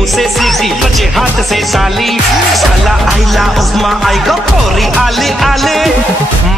मुँह से सीटी बचे हाथ से साली। साला आईला उस्मा आई गो पोरी आले आले।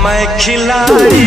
मैं खिलाड़ी